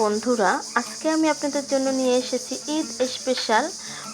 বন্ধুরা, আজকে আমি আপনাদের জন্য নিয়ে এসেছি ঈদ স্পেশাল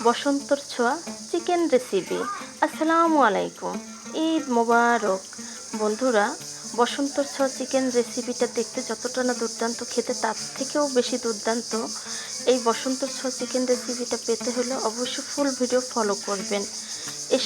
বসন্তর ছোঁয়া চিকেন রেসিপি আসসালামু আলাইকুম। ঈদ মোবারক। বন্ধুরা, বসন্তর ছোঁয়া চিকেন রেসিপিটা দেখতে যতটা না দুর্দান্ত, খেতে তার থেকেও বেশি দুর্দান্ত। এই বসন্তর ছোঁয়া চিকেন রেসিপিটা পেতে হলে অবশ্যই ফুল ভিডিও ফলো করবেন।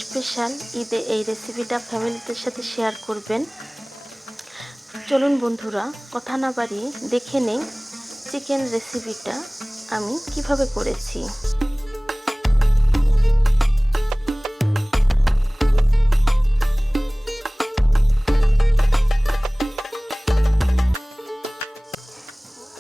স্পেশাল ঈদে এই রেসিপিটা ফ্যামিলিদের সাথে শেয়ার করবেন। চলুন বন্ধুরা, কথা না বাড়িয়ে দেখে নেই। চিকেন রেসিপিটা আমি কীভাবে করেছি?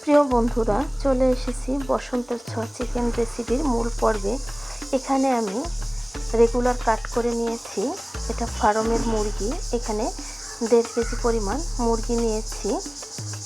প্রিয় বন্ধুরা, চলে এসেছি বসন্তের ছোঁয়া চিকেন রেসিপির মূল পর্বে। এখানে আমি রেগুলার কাট করে নিয়েছি। এটা ফার্মের মুরগি। এখানে দেড় কেজি পরিমাণ মুরগি নিয়েছি।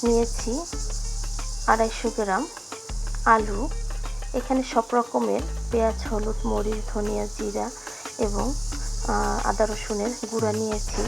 নিয়েছি আড়াইশো গ্রাম আলু, এখানে সব রকমের পেঁয়াজ, হলুদ, মরিচ, ধনিয়া, জিরা এবং আদা, রসুনের গুঁড়া নিয়েছি।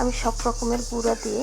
আমি সব রকমের গুঁড়া দিয়ে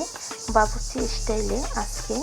বাবুচি স্টাইলে আজকে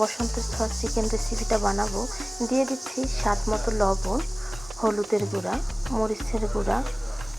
বসন্তের ছোঁয়া চিকেন রেসিপিটা বানাবো। দিয়ে দিচ্ছি স্বাদ মতো লবণ, হলুদের গুঁড়া, মরিচের গুঁড়া।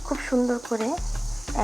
খুব সুন্দর করে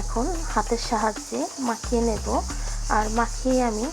এখন হাতের সাহায্যে মাখিয়ে নেব। আর মাখিয়ে আমি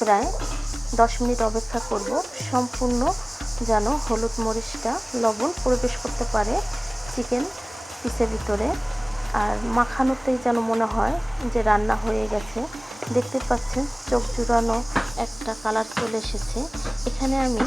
প্রায় দশ মিনিট অপেক্ষা করব। সম্পূর্ণ যেন হলুদ মরিচটা লবণ প্রবেশ করতে পারে চিকেন পিসের ভিতরে। আর মাখানোতেই যেন মনে হয় যে রান্না হয়ে গেছে। দেখতে পাচ্ছেন চোখ জুড়ানো একটা কালার চলে এসেছে। এখানে আমি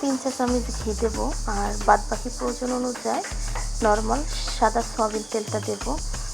তিন চা চামচ ঘি দেবো আর বাদ বাকি প্রয়োজন অনুযায়ী নর্মাল সাদা সয়াবিন তেলটা দেবো।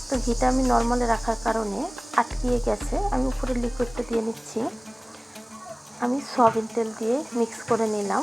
তো ঘিটা আমি নর্মালে রাখার কারণে আটকিয়ে গেছে। আমি উপরে লিকুইডটা দিয়ে নিচ্ছি। আমি সয়াবিন তেল দিয়ে মিক্স করে নিলাম।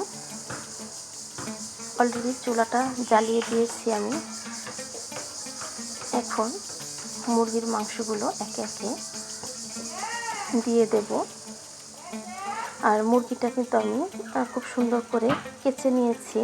অলরেডি চুলাটা জ্বালিয়ে দিয়েছি আমি। এখন মুরগির মাংসগুলো একে একে দিয়ে দেব। আর মুরগিটা কিন্তু আমি খুব সুন্দর করে কেচে নিয়েছি।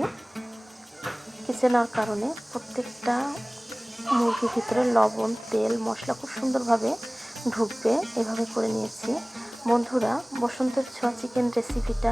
কেচে নেওয়ার কারণে প্রত্যেকটা মুরগির ভিতরে লবণ, তেল, মশলা খুব সুন্দরভাবে ঢুকবে। এভাবে করে নিয়েছি। বন্ধুরা, বসন্তের ছোঁয়া চিকেন রেসিপিটা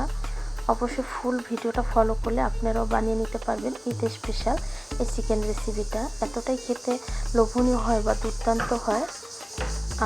অবশ্যই ফুল ভিডিওটা ফলো করলে আপনারাও বানিয়ে নিতে পারবেন ঈদ স্পেশাল এই চিকেন রেসিপিটা এতটাই খেতে লোভনীয় হয় বা দুর্দান্ত হয়।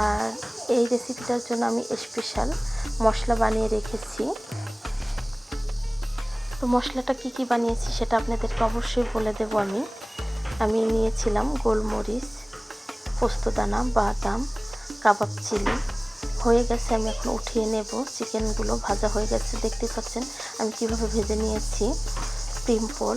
আর এই রেসিপিটার জন্য আমি স্পেশাল মশলা বানিয়ে রেখেছি। তো মশলাটা কি কি বানিয়েছি সেটা আপনাদেরকে অবশ্যই বলে দেবো আমি। আমি নিয়েছিলাম গোলমরিচ পোস্তদানা বাদাম, কাবাব চিলি হয়ে গেছে, আমি এখন উঠিয়ে নেব। চিকেনগুলো ভাজা হয়ে গেছে, দেখতে পাচ্ছেন আমি কীভাবে ভেজে নিয়েছি। পিম্পল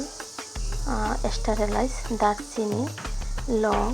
স্টারেলাইজ দারচিনি, লং,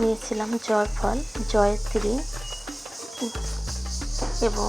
নিয়েছিলাম জয়ফল, জয়ত্রী এবং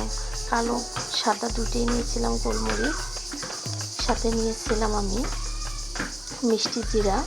কালো সাদা দুটি নিয়েছিলাম গোলমরিচ। সাথে নিয়েছিলাম আমি মিষ্টি জিরা,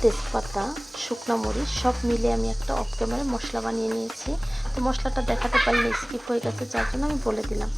তেজপাতা, শুকনো মরিচ, সব মিলে আমি একটা অফ মশলা বানিয়ে নিয়েছি। তো মশলাটা দেখাতে পারলে স্কিপ হয়ে গেছে, যার জন্য আমি বলে দিলাম।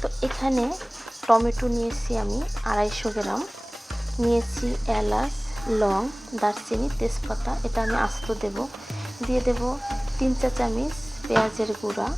তো এখানে টমেটো নিয়েছি আমি আড়াইশো গ্রাম। নিয়েছি এলাচ, লং, দারচিনি, তেজপাতা, এটা আমি আস্ত দেব। দিয়ে দেব তিন চা চামিচ পেঁয়াজের গুঁড়া।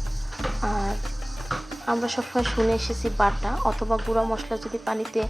আর আমরা সবসময় শুনে এসেছি বাটা, অথবা গুঁড়া মশলা যদি পানিতে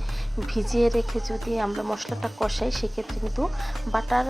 ভিজিয়ে রেখে যদি আমরা মশলাটা কষাই, সেক্ষেত্রে কিন্তু বাটার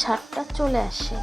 স্বাদটা চলে আসে।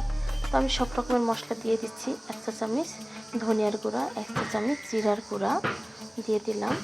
তো আমি সব রকমের মশলা দিয়ে দিচ্ছি, এক চা চামচ ধনিয়ার গুঁড়া, এক চা চামচ জিরার গুঁড়া দিয়ে দিলাম।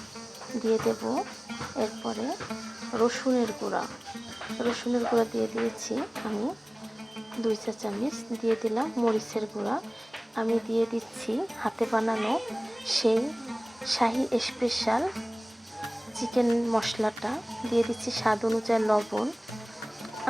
দিয়ে দেব এরপরে রসুনের গুঁড়া। রসুনের গুঁড়া দিয়ে দিয়েছি আমি দুই চা চামচ। দিয়ে দিলাম মরিচের গুঁড়া। আমি দিয়ে দিচ্ছি হাতে বানানো সেই শাহি স্পেশাল চিকেন মশলাটা। দিয়ে দিচ্ছি স্বাদ অনুযায়ী লবণ।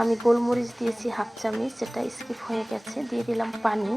আমি গোলমরিচ দিয়েছি হাফ চামচ, যেটা স্কিপ হয়ে গেছে, দিয়ে দিলাম পানি।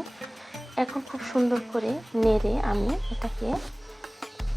এখন খুব সুন্দর করে নেড়ে আমি এটাকে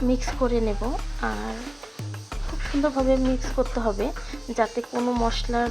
মিক্স করে নেব, আর খুব সুন্দরভাবে মিক্স করতে হবে, যাতে কোনো মশলার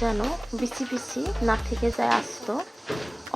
যেন বিচি বিচি না থেকে যায় আসতো।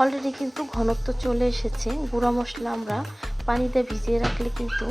অলরেডি কিন্তু ঘনত্ব চলে এসেছে, গুঁড়া মশলা আমরা পানিতে ভিজিয়ে রাখলে কিন্তু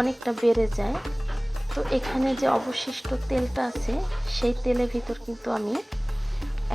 অনেকটা বেড়ে যায়। তো এখানে যে অবশিষ্ট তেলটা আছে, সেই তেলের ভিতর কিন্তু আমি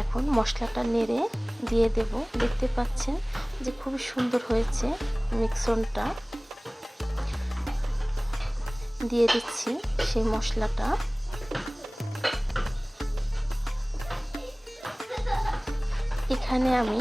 এখন মশলাটা নেড়ে দিয়ে দেব। দেখতে পাচ্ছেন যে খুবই সুন্দর হয়েছে মিক্সনটা দিয়ে দিচ্ছি সেই মশলাটা। এখানে আমি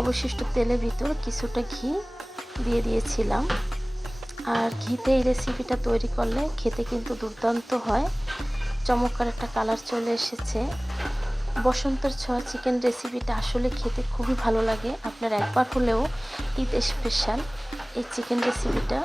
অবশিষ্ট তেলের ভিতর কিছুটা ঘি দিয়ে দিয়েছিলাম। আর ঘিতে এই রেসিপিটা তৈরি করলে খেতে কিন্তু দুর্দান্ত হয়। চমৎকার একটা কালার চলে এসেছে। বসন্তের ছোঁয়া চিকেন রেসিপিটা আসলে খেতে খুবই ভালো লাগে। আপনার একবার হলেও ঈদ স্পেশাল এই চিকেন রেসিপিটা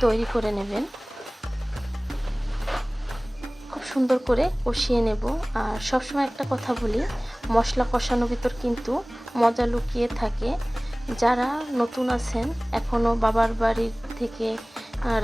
তৈরি করে নেবেন। খুব সুন্দর করে কষিয়ে নেব। আর সবসময় একটা কথা বলি, মশলা কষানোর ভিতর কিন্তু মজা লুকিয়ে থাকে। যারা নতুন আছেন এখনও বাবার বাড়ির থেকে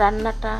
রান্নাটা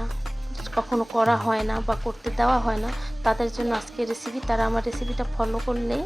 কখনো করা হয় না বা করতে দেওয়া হয় না, তাদের জন্য আজকের রেসিপি তারা আমার রেসিপিটা ফলো করলেই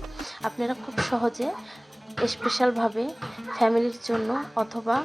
আপনারা খুব সহজে স্পেশালভাবে ফ্যামিলির জন্য অথবা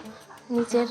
নিজের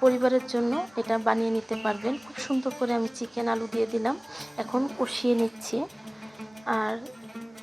পরিবারের জন্য এটা বানিয়ে নিতে পারবেন। খুব সুন্দর করে আমি চিকেন আলু দিয়ে দিলাম। এখন কষিয়ে নিচ্ছি। আর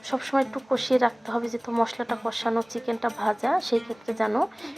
সবসময় একটু কষিয়ে রাখতে হবে, যেহেতু মশলাটা কষানো, চিকেনটা ভাজা, সেই ক্ষেত্রে যেন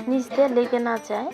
নিচ দিয়ে লেগে না যায়।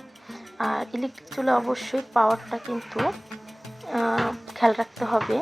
আর ইলেকট্রিক চুলে অবশ্যই পাওয়ারটা কিন্তু খেয়াল রাখতে হবে।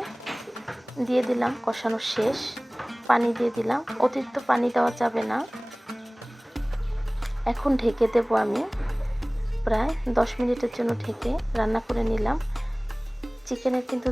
দিয়ে দিলাম, কষানো শেষ। পানি দিয়ে দিলাম। অতিরিক্ত পানি দেওয়া যাবে না। এখন ঢেকে দেবো আমি। প্রায় দশ মিনিটের জন্য ঢেকে রান্না করে নিলাম। চিকেনের কিন্তু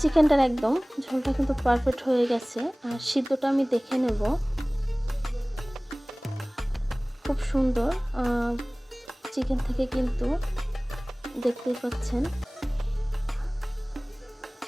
চিকেনটার একদম ঝোলটা কিন্তু পারফেক্ট হয়ে গেছে। আর সিদ্ধটা আমি দেখে নেব। খুব সুন্দর চিকেন থেকে কিন্তু দেখতেই পাচ্ছেন।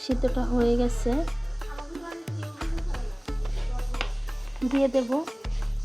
সিদ্ধটা হয়ে গেছে। দিয়ে দেব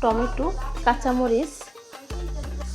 টমেটো, কাঁচামরিচ।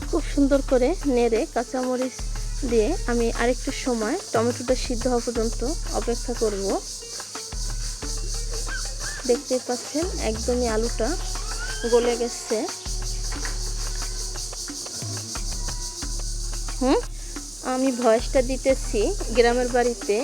খুব সুন্দর করে নেড়ে কাঁচামরিচ দিয়ে আমি আরেকটু সময় টমেটোটা সিদ্ধ হওয়া পর্যন্ত অপেক্ষা করব। দেখতে পাচ্ছেন, একদমই আলুটা গলে গেছে। হুম? আমি ভয়েসটা দিতেছি, গ্রামের বাড়িতে,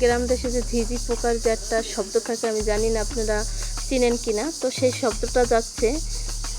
গ্রাম দেশে যে ঝিঝি পোকার যে একটা শব্দ থাকে, আমি জানি না আপনারা চিনেন কিনা, তো সেই শব্দটা যাচ্ছে।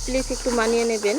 প্লিজ একটু মানিয়ে নেবেন।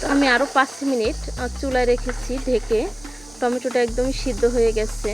তো আমি আরও পাঁচ মিনিট চুলায় রেখেছি ঢেকে। টমেটোটা একদমই সিদ্ধ হয়ে গেছে।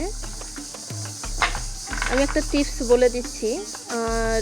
আমি একটা টিপস বলে দিচ্ছি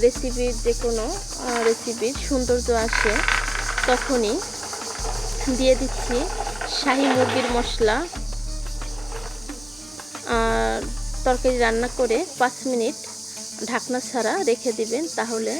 রেসিপির যে কোনো রেসিপির সৌন্দর্য আসে তখনই। দিয়ে দিচ্ছি শাহি মুরগির মশলা। আর তরকারি রান্না করে পাঁচ মিনিট ঢাকনা ছাড়া রেখে দিবেন, তাহলে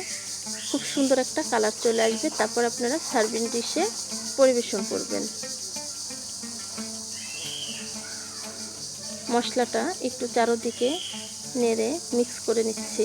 খুব সুন্দর একটা কালার চলে আসবে। তারপর আপনারা সার্ভিং ডিশে পরিবেশন করবেন। মশলাটা একটু চারোদিকে নেড়ে মিক্স করে নিচ্ছি।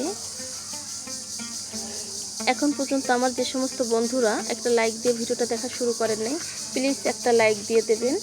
এখন পর্যন্ত আমার যে সমস্ত বন্ধুরা একটা লাইক দিয়ে ভিডিওটা দেখা শুরু করেন নাই প্লিজ একটা লাইক দিয়ে দেবেন।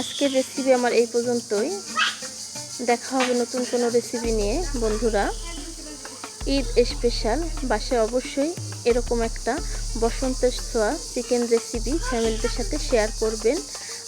আজকের রেসিপি আমার এই পর্যন্তই। দেখা হবে নতুন কোনো রেসিপি নিয়ে, বন্ধুরা। ঈদ স্পেশাল বাসায় অবশ্যই এরকম একটা বসন্তের ছোঁয়া চিকেন রেসিপি ফ্যামিলিদের সাথে শেয়ার করবেন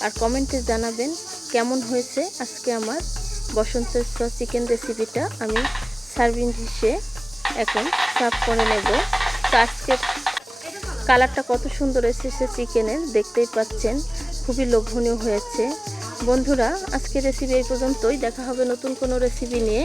আর কমেন্টে জানাবেন কেমন হয়েছে আজকে আমার বসন্তের ছোঁয়া চিকেন রেসিপিটা আমি সার্ভিং ডিশে এখন সার্ভ করে নেব। তো আজকের কালারটা কত সুন্দর এসেছে চিকেনের দেখতেই পাচ্ছেন, খুবই লোভনীয় হয়েছে। বন্ধুরা আজকে রেসিপি এই পর্যন্তই। দেখা হবে নতুন কোনো রেসিপি নিয়ে।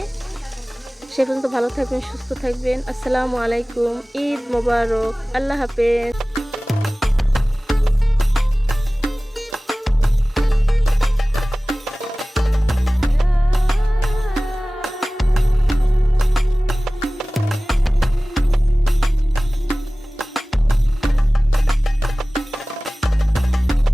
সে পর্যন্ত ভালো থাকবেন সুস্থ থাকবেন। আসসালামু আলাইকুম ঈদ মোবারক আল্লাহ হাফেজ।